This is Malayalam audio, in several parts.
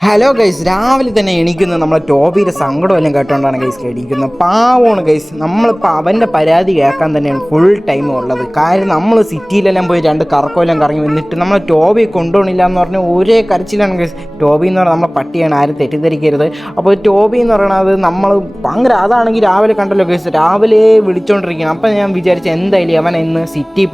ഹലോ ഗൈസ് രാവിലെ തന്നെ എണീക്കുന്ന നമ്മളെ ടോബിയുടെ സങ്കടം എല്ലാം കേട്ടോണ്ടാണ് ഗൈസ് എണീക്കുന്നത്. പാവമാണ് ഗൈസ് നമ്മളിപ്പോൾ അവന്റെ പരാതി കേൾക്കാൻ തന്നെയാണ് ഫുൾ ടൈം ഉള്ളത്. കാര്യം നമ്മൾ സിറ്റിയിലെല്ലാം പോയി രണ്ട് കറക്കമെല്ലാം കറങ്ങി വന്നിട്ട് നമ്മളെ ടോബി കൊണ്ടുപോകണില്ല എന്ന് പറഞ്ഞാൽ ഒരേ കരച്ചിലാണ് ഗൈസ് ടോബി എന്ന് പറഞ്ഞാൽ നമ്മളെ പട്ടിയാണ് ആരും തെറ്റിദ്ധരിക്കരുത്. അപ്പോൾ ടോബി എന്ന് പറയുന്നത് നമ്മൾ ഭയങ്കര അതാണെങ്കിൽ രാവിലെ കണ്ടല്ലോ ഗൈസ് രാവിലെ വിളിച്ചുകൊണ്ടിരിക്കണം അപ്പോൾ ഞാൻ വിചാരിച്ചു എന്തായാലും അവൻ ഇന്ന് സിറ്റിയിൽ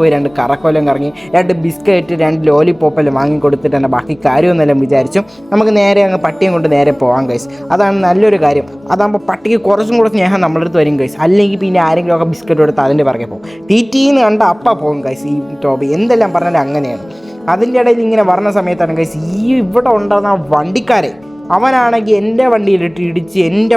പോയി രണ്ട് കറക്കമെല്ലാം കറങ്ങി രണ്ട് ബിസ്ക്കറ്റ് രണ്ട് ലോലിപോപ്പെല്ലാം വാങ്ങിക്കൊടുത്തിട്ട് വാങ്ങി കൊടുത്തിട്ട് എന്റെ ബാക്കി കാര്യമൊന്നെല്ലാം വിചാരിച്ചു. നമുക്ക് നേരെ അങ്ങ് പട്ടിയും കൊണ്ട് നേരെ പോകാം കൈസ് അതാണ് നല്ലൊരു കാര്യം. അതാകുമ്പോൾ പട്ടിക്ക് കുറച്ചും കൂടെ സ്നേഹം നമ്മുടെ അടുത്ത് വരും കൈസ് അല്ലെങ്കിൽ പിന്നെ ആരെങ്കിലും ഒക്കെ ബിസ്ക്കറ്റ് കൊടുത്ത് അതിന്റെ പിറകെ പോകും. തീറ്റീന്ന് കണ്ട അപ്പ പോകും കൈസ് ഈ ടോബി. എന്തെല്ലാം പറഞ്ഞാലും അങ്ങനെയാണ്. അതിന്റെ ഇടയിൽ ഇങ്ങനെ വരണ സമയത്താണ് കൈസ് ഈ ഇവിടെ ഉണ്ടാകുന്ന വണ്ടിക്കാരെ അവനാണെങ്കിൽ എന്റെ വണ്ടിയിലിട്ട് ഇടിച്ച് എന്റെ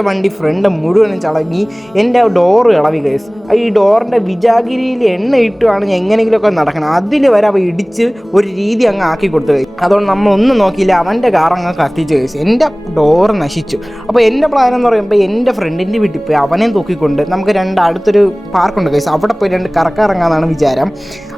വണ്ടി ഫ്രണ്ട് മുഴുവനും ചളങ്ങി എന്റെ ഡോർ ഇളവി കേസ് ഈ ഡോറിന്റെ വിജാഗിരിയിൽ എണ്ണ ഇട്ടുവാണെങ്കിൽ എങ്ങനെയെങ്കിലുമൊക്കെ നടക്കണം. അതിൽ വരെ അവ ഇടിച്ച് ഒരു രീതി അങ്ങ് ആക്കി കൊടുത്തു കഴിഞ്ഞു അതുകൊണ്ട് നമ്മളൊന്നും നോക്കിയില്ല. അവന്റെ കാർ അങ്ങ് കത്തിച്ച് കേസ് എന്റെ ഡോർ നശിച്ചു. അപ്പോൾ എന്റെ പ്ലാൻ എന്ന് പറയുമ്പോൾ എന്റെ ഫ്രണ്ടിന്റെ വീട്ടിൽ പോയി അവനെ തൂക്കിക്കൊണ്ട് നമുക്ക് രണ്ട് അടുത്തൊരു പാർക്കുണ്ട് കേസ് അവിടെ പോയി രണ്ട് കറക്കിറങ്ങാന്നാണ് വിചാരം.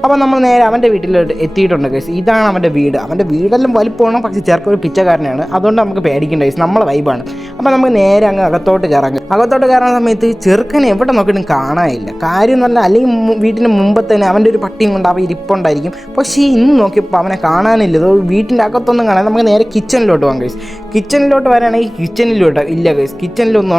അപ്പോൾ നമ്മൾ നേരെ അവന്റെ വീട്ടിൽ എത്തിയിട്ടുണ്ട് കേസ് ഇതാണ് അവന്റെ വീട്. അവന്റെ വീടെല്ലാം വലിപ്പമാണ് പക്ഷേ ചെറുക്കൊരു പിച്ചക്കാരനാണ്. അതുകൊണ്ട് നമുക്ക് പേടിക്കേണ്ട ഗൈസ് നമ്മളെ വൈബാണ് അപ്പോൾ നമുക്ക് നേരെ അങ്ങ് അകത്തോട്ട് കയറാം. അകത്തോട്ട് കയറുന്ന സമയത്ത് ചെറുക്കനെ എവിടെ നോക്കിയിട്ടും കാണാനില്ല. കാര്യം എന്ന് പറഞ്ഞാൽ അല്ലെങ്കിൽ വീട്ടിന് മുമ്പ് തന്നെ അവന്റെ ഒരു പട്ടിയും കൊണ്ട് അവൻ ഇരിപ്പുണ്ടായിരിക്കും. പക്ഷേ ഇന്ന് നോക്കിയപ്പോൾ അവനെ കാണാനില്ല. വീട്ടിന്റെ അകത്തൊന്നും കാണാൻ നമുക്ക് നേരെ കിച്ചണിലോട്ട് പോകാം ഗൈസ് കിച്ചണിലോട്ട് വരാണെങ്കിൽ കിച്ചണിലോട്ട് ഇല്ല ഗൈസ് കിച്ചണിലൊന്നും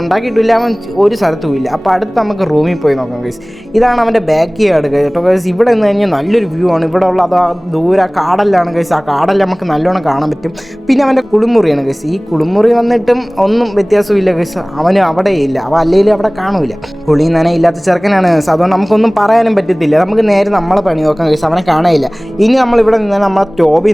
ഉണ്ടാക്കിയിട്ടില്ല. അവൻ ഒരു സ്ഥലത്തും ഇല്ല. അപ്പോൾ അടുത്ത് നമുക്ക് റൂമിൽ പോയി നോക്കാം ഗൈസ് ഇതാണ് അവന്റെ ബാക്ക് യാർഡ് കേട്ടോ ഗൈസ് ഇവിടെ നിന്ന് കഴിഞ്ഞാൽ നല്ലൊരു വ്യൂ ആണ്. ഇവിടെ ഉള്ള അത് ദൂരെ കാടല്ലാണ് ഗൈസ് ആ കാടെല്ലാം നമുക്ക് നല്ലോണം കാണാൻ പറ്റും. പിന്നെ അവന്റെ കുളിമുറിയാണ് ഗൈസ് ഈ കുളിമുറി വന്നിട്ടും ഒന്നും വ്യത്യാസമില്ല ഗൈസ്. അവന് അവിടെ ഇല്ല. അവ അല്ലെങ്കിൽ അവിടെ കാണൂല. കുളി നനയില്ലാത്ത ചെറുക്കനാണ്. അതുകൊണ്ട് നമുക്കൊന്നും പറയാനും പറ്റത്തില്ല. നമുക്ക് നേരെ നമ്മളെ പണി നോക്കാം ഗൈസ്. അവനെ കാണാനില്ല ഇനി നമ്മൾ ഇവിടെ നിന്ന് നമ്മളെ ടോബി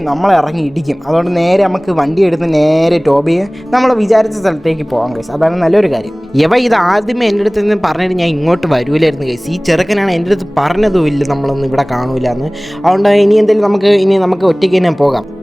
നമ്മളെ ഇറങ്ങി ഇടിക്കും. അതുകൊണ്ട് നേരെ നമുക്ക് വണ്ടി എടുത്ത് നേരെ ടോബിയെ നമ്മൾ വിചാരിച്ച സ്ഥലത്തേക്ക് പോകാം ഗൈസ്. അതാണ് നല്ലൊരു കാര്യം. ഇവ ഇത് ആദ്യമേ എന്റെ അടുത്ത് നിന്ന് പറഞ്ഞിട്ട് ഞാൻ ഇങ്ങോട്ട് വരൂലായിരുന്നു ഗൈസ്. ഈ ചെറുക്കനാണ് എന്റെ അടുത്ത് പറഞ്ഞതും ഇല്ല. നമ്മളൊന്നും ഇവിടെ കാണൂല എന്ന് അതുകൊണ്ട് ഇനി എന്തെങ്കിലും നമുക്ക് ഇനി നമുക്ക് ഒറ്റയ്ക്ക് തന്നെ പോകാം.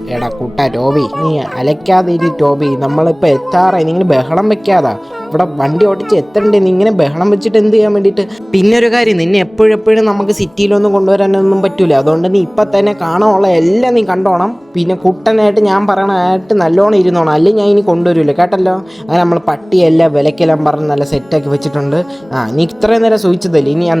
എടാ കുട്ട ടോബി നീ അലക്കാതെ ഇരി ടോബി. നമ്മളിപ്പോൾ എത്താറായി. നിങ്ങൾ ബഹളം വെക്കാതാ. ഇവിടെ വണ്ടി ഓടിച്ച് എത്തണ്ടേ? നീ ഇങ്ങനെ ബഹളം വെച്ചിട്ട് എന്ത് ചെയ്യാൻ വേണ്ടിയിട്ട്? പിന്നെ ഒരു കാര്യം നിന്നെ എപ്പോഴും എപ്പോഴും നമുക്ക് സിറ്റിയിലൊന്നും കൊണ്ടുവരാനൊന്നും പറ്റൂല. അതുകൊണ്ട് നീ ഇപ്പം തന്നെ കാണാനുള്ള എല്ലാം നീ കണ്ടോണം. പിന്നെ കുട്ടനായിട്ട് ഞാൻ പറയണായിട്ട് നല്ലോണം ഇരുന്നോണം. അല്ലെങ്കിൽ ഞാൻ ഇനി കൊണ്ടുവരില്ല കേട്ടല്ലോ? അങ്ങനെ നമ്മൾ പട്ടിയെല്ലാം വിലക്കെല്ലാം പറഞ്ഞ് നല്ല സെറ്റാക്കി വെച്ചിട്ടുണ്ട്. ആ നീ ഇത്രയും നേരം സൂചിച്ചതല്ലേ? ഇനി ഞാൻ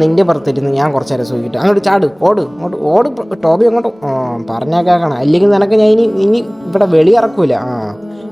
നിന്റെ പുറത്തിരുന്ന് ഞാൻ കുറച്ച് നേരം സൂചിക്കട്ടെ. അങ്ങോട്ട് ചാട് ഓട് അങ്ങോട്ട് ഓട് ടോബി അങ്ങോട്ട് പറഞ്ഞാൽ കേൾക്കണം. അല്ലെങ്കിൽ നിനക്ക് ഞാൻ ഇനി ഇനി ഇവിടെ വെളി ഇറക്കൂല ആ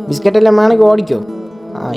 ബിസ്ക്കറ്റ് എല്ലാം വേണമെങ്കിൽ ഓടിക്കോ.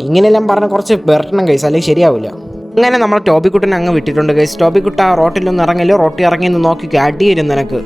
ഇങ്ങനെയെല്ലാം പറഞ്ഞ് കുറച്ച് വരട്ടണം കൈസ് അല്ലെങ്കിൽ ശരിയാവില്ല. അങ്ങനെ നമ്മൾ ടോബിക്കുട്ടനെ അങ്ങ് വിട്ടിട്ടുണ്ട് കൈസ് ടോബിക്കുട്ട റോട്ടിലൊന്നും ഇറങ്ങില്ലോ റോട്ടിൽ ഇറങ്ങി നോക്കി അടിയിരുന്നു നിനക്ക്.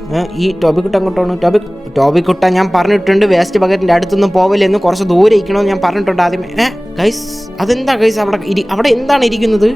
ഈ ടോബിക്കുട്ട അങ്ങോട്ടാണ്. ടോബി ടോബിക്കുട്ട ഞാൻ പറഞ്ഞിട്ടുണ്ട് വേസ്റ്റ് ബക്കറ്റിന്റെ അടുത്തൊന്നും പോവില്ലെന്ന് കുറച്ച് ദൂരെ ഇരിക്കണമെന്ന് ഞാൻ പറഞ്ഞിട്ടുണ്ട് ആദ്യമേ. ഏ ഗൈസ് അതെന്താ ഗൈസ് അവിടെ ഇരി അവിടെ എന്താണ് ഇരിക്കുന്നത്?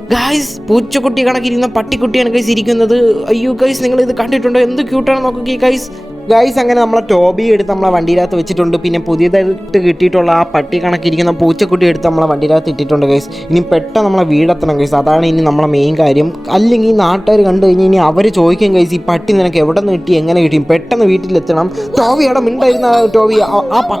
ഗൈസ് പൂച്ചക്കുട്ടി കണക്കിരിക്കുന്ന പട്ടിക്കുട്ടിയാണ് ഗൈസ് ഇരിക്കുന്നത്. അയ്യോ ഗൈസ് നിങ്ങൾ ഇത് കണ്ടിട്ടുണ്ടോ? എന്ത് ക്യൂട്ടാണ് നോക്കുക ഗൈസ് ഗൈസ് അങ്ങനെ നമ്മളെ ടോബി എടുത്ത് നമ്മളെ വണ്ടിയിലകത്ത് വെച്ചിട്ടുണ്ട്. പിന്നെ പുതിയതായിട്ട് കിട്ടിയിട്ടുള്ള ആ പട്ടി കണക്കിരിക്കുന്ന പൂച്ചക്കുട്ടി എടുത്ത് നമ്മളെ വണ്ടിയിലകത്ത് ഇട്ടിട്ടുണ്ട് ഗൈസ് ഇനി പെട്ടെന്ന് നമ്മളെ വീടെത്തണം ഗൈസ് അതാണ് ഇനി നമ്മളെ മെയിൻ കാര്യം. അല്ലെങ്കിൽ നാട്ടുകാർ കണ്ടു കഴിഞ്ഞാൽ ഇനി അവർ ചോദിക്കും ഗൈസ് ഈ പട്ടി നിനക്ക് എവിടെ നിന്ന് കിട്ടി? എങ്ങനെ കിട്ടി? പെട്ടെന്ന് വീട്ടിലെത്തണം. ടോബി അവിടെ മിണ്ടായിരുന്ന ടോബി? ആ-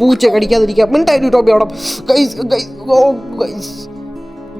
പൂച്ച കടിക്കാതിരിക്കുക മിണ്ടായിരുന്നു ടോബി അവിടെ. ഗൈസ് ഗൈസ് ഓ ഗൈസ്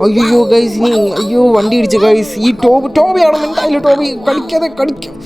അയ്യോ ഗൈസ് ഇനി അയ്യോ വണ്ടി ഇടിച്ചു ഗൈസ് ഈ ടോബി ടോബിയാണ് മിണ്ടായില്ല ടോബി. കടിക്കാതെ കടിക്കും.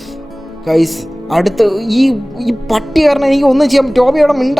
ഗൈസ് അടുത്ത് ഈ ഈ പട്ടി കാരണം എനിക്ക് ഒന്നും ചെയ്യാം ടോബി അവിടെ മിണ്ട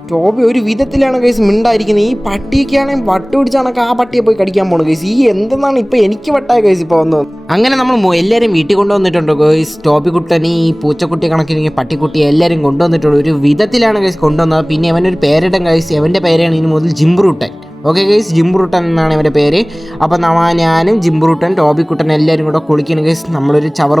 ടോബി ഒരു വിധത്തിലാണ് കേസ് മിണ്ടായിരിക്കുന്നത്. ഈ പട്ടിയൊക്കെയാണെങ്കിൽ വട്ട് പിടിച്ചാണൊക്കെ ആ പട്ടിയെ പോയി കടിക്കാൻ പോണു കേസ് ഈ എന്തെന്നാണ് ഇപ്പൊ എനിക്ക് വട്ടായ കേസ് ഇപ്പോൾ വന്നത്. അങ്ങനെ നമ്മൾ എല്ലാവരും വീട്ടിൽ കൊണ്ടുവന്നിട്ടുണ്ട് ഗേസ് ടോബി കുട്ടനെ ഈ പൂച്ചക്കുട്ടി കണക്കിന് പട്ടിക്കുട്ടി എല്ലാവരും കൊണ്ടുവന്നിട്ടുണ്ട് ഒരു വിധത്തിലാണ് കേസ് കൊണ്ടുവന്നത്. പിന്നെ അവനൊരു പേരിടം കേസ് അവന്റെ പേരാണ് ഇനി മുതൽ ജിംബ്രൂട്ടൻ ഓക്കെ ഗൈസ് ജിംബ്രൂട്ടൻ എന്നാണ് ഇവന്റെ പേര്. അപ്പോൾ നമ്മൾ ഞാനും ജിംബ്രൂട്ടൻ ടോബിക്കുട്ടൻ എല്ലാവരും കൂടെ കുളിക്കണം ഗൈസ് നമ്മളൊരു ചവർ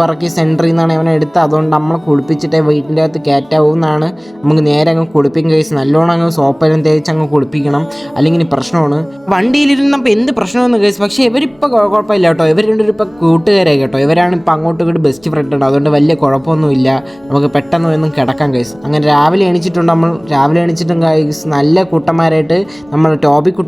പറക്കി സെന്ററിൽ നിന്നാണ് ഇവനെ എടുത്ത് അതുകൊണ്ട് നമ്മൾ കുളിപ്പിച്ചിട്ട് വീട്ടിന്റെ അകത്ത് കയറ്റാവും എന്നാണ്. നമുക്ക് നേരെ അങ്ങ് കുളിപ്പിക്കും ഗൈസ് നല്ലോണം അങ്ങ് സോപ്പെല്ലാം തേച്ച് അങ്ങ് കുളിപ്പിക്കണം. അല്ലെങ്കിൽ പ്രശ്നമാണ്. വണ്ടിയിലിരുന്നപ്പോൾ എന്ത് പ്രശ്നമെന്ന് ഗൈസ് പക്ഷേ ഇവരിപ്പോൾ കുഴപ്പമില്ല കേട്ടോ. ഇവർ രണ്ടുപേരും ഇപ്പോൾ കൂട്ടുകാരായി കേട്ടോ. ഇവരാണ് ഇപ്പോൾ അങ്ങോട്ടും ഇങ്ങോട്ട് ബെസ്റ്റ് ഫ്രണ്ട് ഉണ്ട് അതുകൊണ്ട് വലിയ കുഴപ്പമൊന്നുമില്ല. നമുക്ക് പെട്ടെന്ന് ഒന്നും കിടക്കാം ഗൈസ് അങ്ങനെ രാവിലെ എണീച്ചിട്ടുണ്ട് നമ്മൾ. രാവിലെ എണീച്ചിട്ടും ഗൈസ് നല്ല കൂട്ടന്മാരായിട്ട് നമ്മൾ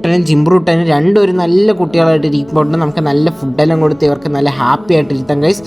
ടോബിക്കുട്ടനും ജിംബ്രൂട്ടനും രണ്ടും ഒരു നല്ല കുട്ടികളായിട്ട് ഇരിക്കുമ്പോൾ നമുക്ക് നല്ല ഫുഡെല്ലാം കൊടുത്ത് ഇവർക്ക് നല്ല ഹാപ്പി ആയിട്ട് ഇരുത്താം ഗൈസ്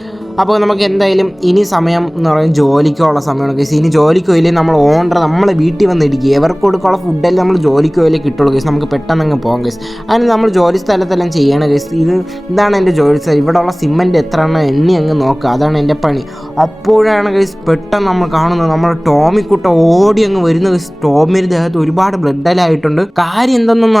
അപ്പോൾ നമുക്ക് എന്തായാലും ഇനി സമയം എന്ന് പറയുന്നത് ജോലിക്കുള്ള സമയമാണ് കേസ് ഇനി ജോലിക്ക് പോയില്ലേ നമ്മൾ ഓണർ നമ്മളെ വീട്ടിൽ വന്ന് ഇടിക്കുക. എവർക്ക് കൊടുക്കാനുള്ള ഫുഡെല്ലാം നമ്മൾ ജോലിക്ക് പോയാലേ കിട്ടുള്ളൂ കേസ് നമുക്ക് പെട്ടെന്ന് അങ്ങ് പോകാം കേസ് അതിന് നമ്മൾ ജോലി സ്ഥലത്തെല്ലാം ചെയ്യണം കേസ് ഇത് ഇതാണ് എന്റെ ജോലി സ്ഥലം. ഇവിടെ ഉള്ള സിമെന്റ് എത്ര എണ്ണം എണ്ണി അങ്ങ് നോക്കുക. അതാണ് എന്റെ പണി. അപ്പോഴാണ് കേസ് പെട്ടെന്ന് നമ്മൾ കാണുന്നത് നമ്മുടെ ടോമിക്കുട്ട ഓടി അങ്ങ് വരുന്ന കേസ് ടോമിയുടെ ദേഹത്ത് ഒരുപാട് ബ്ലഡലായിട്ടുണ്ട് കാര്യം എന്തെന്നൊന്നും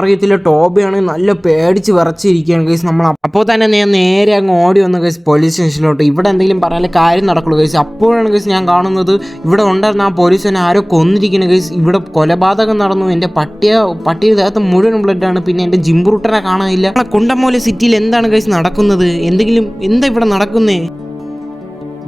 അറിയത്തില്ല. ടോബിയാണെങ്കിൽ നല്ല പേടിച്ച് വിറച്ചിരിക്കുകയാണ് കേസ് നമ്മൾ അപ്പോൾ തന്നെ ഞാൻ നേരെ അങ്ങ് ഓടി വന്ന കേസ് പോലീസ് സ്റ്റേഷനിലോട്ട് ഇവിടെ എന്തെങ്കിലും പറയാൻ കാര്യം നടക്കുള്ളൂ കേസ് അപ്പോഴാണ് കേസ് ഞാൻ കാണുന്നത്. ഇവിടെ ഉണ്ടായിരുന്ന ആ പോലീസിനെ ആരോ കൊന്നിരിക്കുന്ന കേസ് ഇവിടെ കൊലപാതകം നടന്നു. എന്റെ പട്ടിയ പട്ടിയുടെ ദേഹത്ത് മുഴുവൻ ബ്ലഡാണ് പിന്നെ എന്റെ ജിംബ്രൂട്ടനെ കാണാനില്ല. കുണ്ടമോലെ സിറ്റിയിൽ എന്താണ് കേസ് നടക്കുന്നത്? എന്തെങ്കിലും എന്താ ഇവിടെ നടക്കുന്നേ?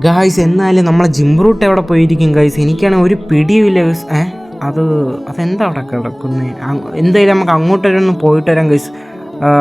ഗായ്സ് എന്നാലും നമ്മളെ ജിംബ്രൂട്ട് എവിടെ പോയിരിക്കും ഗായ്സ് എനിക്കാണെങ്കിൽ ഒരു പിടിയുമില്ല ഗൈസ് ഏ? അത് അതെന്താ അവിടെ കിടക്കുന്നത് എന്തായാലും നമുക്ക് അങ്ങോട്ട് വരെ ഒന്ന് പോയിട്ട് വരാം ഗൈസ്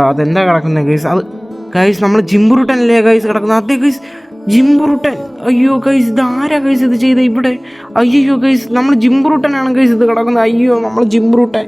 അതെന്താ കിടക്കുന്നത് ഗൈസ് അത് ഗൈസ് നമ്മൾ ജിംബ്രൂട്ടനല്ലേ ഗൈസ് കിടക്കുന്നത്? അതേ ഗൈസ് ജിംബ്രൂട്ടൻ അയ്യോ കൈസ് ഇത് ആരാ കൈസ് ഇത് ചെയ്ത ഇവിടെ? അയ്യോ കൈസ് നമ്മൾ ജിംബ്രൂട്ടനാണ് കൈസ് ഇത് കിടക്കുന്നത്. അയ്യോ നമ്മൾ ജിംബ്രൂട്ടൻ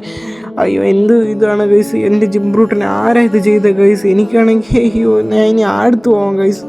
അയ്യോ എന്ത് ഇതാണ് കൈസ് എന്റെ ജിംബ്രൂട്ടൻ ആരാ ഇത് ചെയ്ത കൈസ് എനിക്കാണെങ്കിൽ അയ്യോ ഞാൻ ഇനി അടുത്ത് പോവാം കൈസ്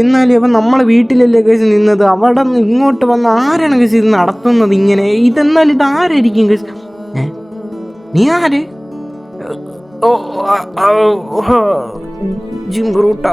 എന്നാലും അപ്പം നമ്മളെ വീട്ടിലല്ലേ കേസ് നിന്നത്? അവിടെ നിന്ന് ഇങ്ങോട്ട് വന്ന് ആരാണ് കേസ് ഇത് നടത്തുന്നത് ഇങ്ങനെ? ഇതെന്നാൽ ഇത് ആരായിരിക്കും കേസ് നീ ആര്? ഓ, ജിംബ്രൂട്ട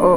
ഓ.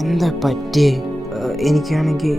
എന്താ പറ്റിയേ? എനിക്കാണെങ്കിൽ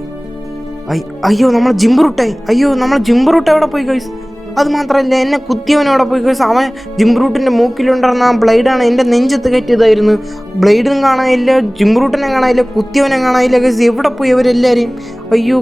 അയ്യോ നമ്മൾ ജിംബ്രൂട്ടായി അയ്യോ നമ്മൾ ജിംബ്രൂട്ട് എവിടെ പോയി കഴിച്ചു അത് മാത്രമല്ല എന്നെ കുത്തിയവൻ അവിടെ പോയി കഴിച്ചു അവൻ ജിംബ്രൂട്ടിന്റെ മൂക്കിലുണ്ടായിരുന്ന ആ ബ്ലേഡാണ് എന്റെ നെഞ്ചത്ത് കയറ്റിയതായിരുന്നു. ബ്ലേഡും കാണാനില്ല ജിംബ്രൂട്ടിനെ കാണാനില്ല കുത്തിയവനെ കാണാനില്ല ഗൈസ് എവിടെ പോയി അവരെല്ലാവരെയും അയ്യോ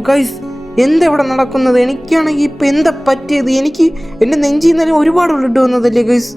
എന്താ ഇവിടെ നടക്കുന്നത്? എനിക്കാണെങ്കിൽ ഇപ്പം എന്താ പറ്റിയത്? എനിക്ക് എന്റെ നെഞ്ചിൽ ഒരുപാട് ബ്ലഡ് വന്നതല്ലേ ഗൈസ്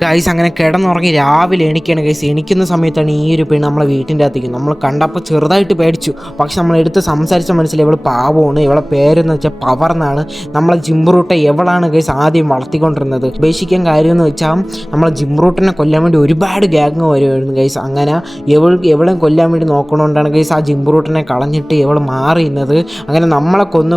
ഗൈസ് അങ്ങനെ കിടന്നുറങ്ങി രാവിലെ എണിക്കാണ് ഗൈസ് എണിക്കുന്ന സമയത്താണ് ഈ ഒരു പെണ്ണ് നമ്മളെ വീട്ടിന്റെ അകത്തേക്ക്. നമ്മൾ കണ്ടപ്പോൾ ചെറുതായിട്ട് പേടിച്ചു. പക്ഷെ നമ്മൾ എടുത്ത് സംസാരിച്ച മനസ്സിൽ ഇവൾ പാവമാണ് ഇവളെ പേരെന്ന് വെച്ചാൽ പവർ എന്നാണ്. നമ്മളെ ജിംറൂട്ടെ എവളാണ് ഗൈസ് ആദ്യം വളർത്തിക്കൊണ്ടിരുന്നത്? ഉപേക്ഷിക്കാൻ കാര്യം എന്ന് വെച്ചാൽ നമ്മളെ ജിംറൂട്ടിനെ കൊല്ലാൻ വേണ്ടി ഒരുപാട് ഗ്യാങ് വരുമായിരുന്നു ഗൈസ് അങ്ങനെ എവൾ എവളെ കൊല്ലാൻ വേണ്ടി നോക്കണോണ്ടാണ് ഗൈസ് ആ ജിംറൂട്ടിനെ കളഞ്ഞിട്ട് ഇവൾ മാറിയുന്നത് അങ്ങനെ നമ്മളെ കൊന്നു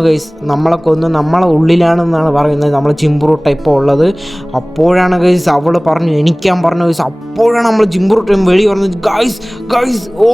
ഗൈസ് നമ്മളെ കൊന്നു നമ്മളെ ഉള്ളിലാണെന്നാണ് പറയുന്നത്. നമ്മളെ ജിംറൂട്ട ഇപ്പോൾ ഉള്ളത്. അപ്പോഴാണ് ഗൈസ് അവൾ പറഞ്ഞു എണിക്കാൻ പറഞ്ഞു ഗൈസ് അപ്പോഴാണ് നമ്മൾ ജിംബ്രൂട്ടൻ വെളി പറഞ്ഞത്. ഗൈസ് ഗൈസ് ഓ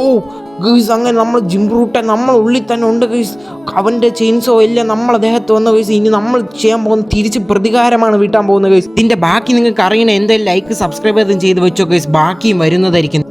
ഗൈസ് അങ്ങനെ നമ്മൾ ജിംബ്രൂട്ടൻ നമ്മൾ ഉള്ളിൽ തന്നെ ഉണ്ട് ഗൈസ് അവന്റെ ചെയിൻസോ എല്ലാം നമ്മൾ അദ്ദേഹത്ത് വന്ന ഗൈസ് ഇനി നമ്മൾ ചെയ്യാൻ പോകുന്ന തിരിച്ച് പ്രതികാരമാണ് വീട്ടാൻ പോകുന്നത് ഗൈസ് ഇതിന്റെ ബാക്കി നിങ്ങൾക്ക് അറിയണ എന്തായാലും ലൈക്ക് സബ്സ്ക്രൈബ് ചെയ്തും ചെയ്ത് വെച്ചോ ഗൈസ് ബാക്കിയും വരുന്നതായിരിക്കും.